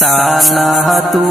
সালাতু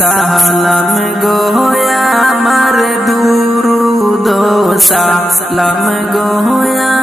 সালাম গো আমার দুরুদ সালাম গো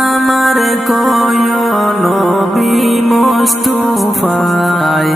আমার কোয় নবী মুস্তুফায়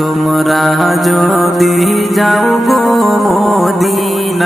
তোমরা যদি যাও গো মদিনায়,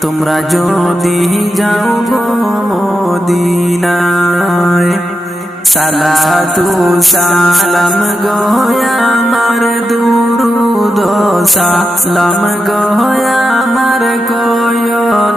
তোমরা যদি যাও গো মদিনায়। সালাতু সালাম গো আমার দুরুদ, সালাম গো আমার কয়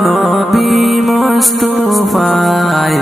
নবী মুস্তুফায়।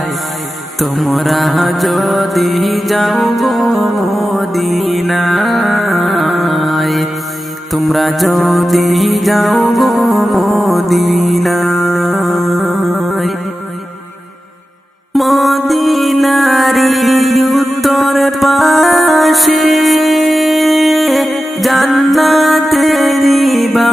তোমরা যদি যাও গো মদিনায়, তোমরা যদি যাও গো মদিনায়।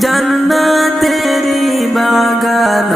জান্নাতেরি বাগান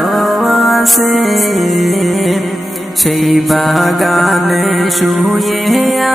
সেই বাগানে শুয়ে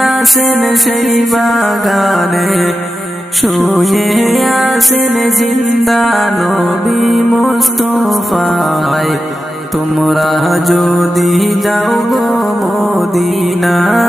আসেন সেই বাগানে শুয়ে আসেন জিন্দা নবী মুস্তফায়। তোমরা যদি যাও গো মদিনায়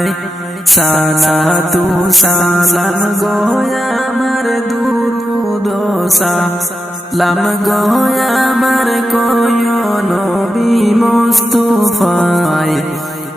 মদিনায় সালাতু সালাম গো আমার দুরুদ সালাম গো আমার কোয় নবী মুস্তুফায়।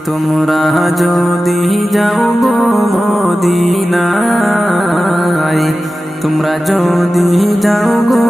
তোমরা যদি যাও গো মদিনায়, তোমরা যদি যাও গো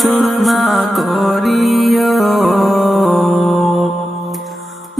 সুরমা করিও।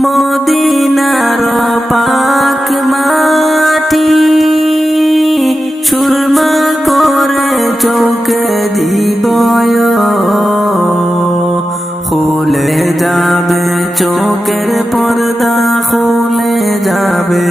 মদিনার পাক মাটি সুরমা করে চৌকে দিব খুলে যাবে চৌকের পর্দা, খুলে যাবে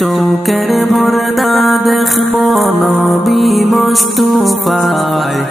চৌকের পর্দা, দেখব নবী মুস্তুফায়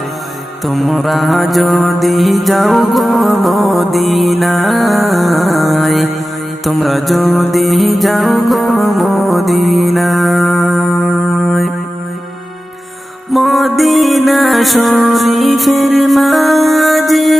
তোমরা যদি যাও গো মদিনায়, তোমরা যদি যাও গো মদিনায়। মদিনা শরীফের মাঝে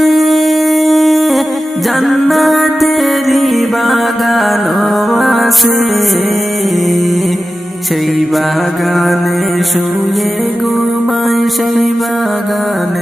জান্নাতেরি বাগান আছে। সেই বাগানে শুয়ে ঘুমায় সেই বাগানে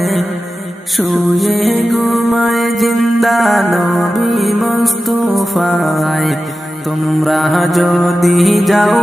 শুয়ে ঘুমায় জিন্দা নবী মুস্তুফায়। তোমরা যদি যাও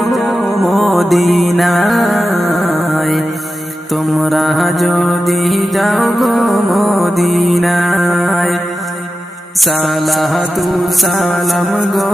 মদিনায়, তোমরা যদি যাও গো মদিনায়। সালাতু সালাম গো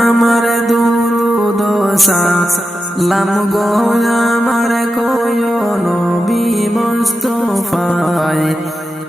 আমার দুরুদ সালাম গো আমার কোয় নবী মুস্তাফায়।